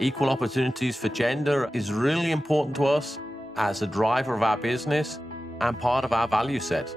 Equal opportunities for gender is really important to us as a driver of our business and part of our value set.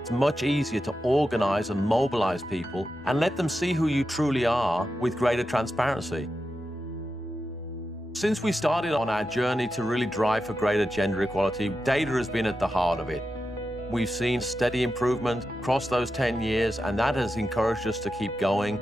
It's much easier to organize and mobilize people and let them see who you truly are with greater transparency. Since we started on our journey to really drive for greater gender equality, data has been at the heart of it. We've seen steady improvement across those 10 years, and that has encouraged us to keep going.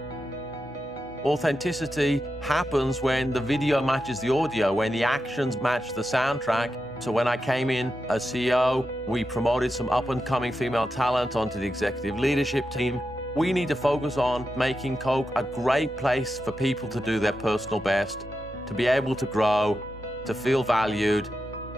Authenticity happens when the video matches the audio, when the actions match the soundtrack. So when I came in as CEO, we promoted some up-and-coming female talent onto the executive leadership team. We need to focus on making Coke a great place for people to do their personal best, to be able to grow, to feel valued,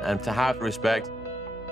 and to have respect.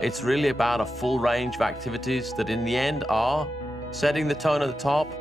It's really about a full range of activities that in the end are setting the tone at the top,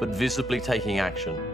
but visibly taking action.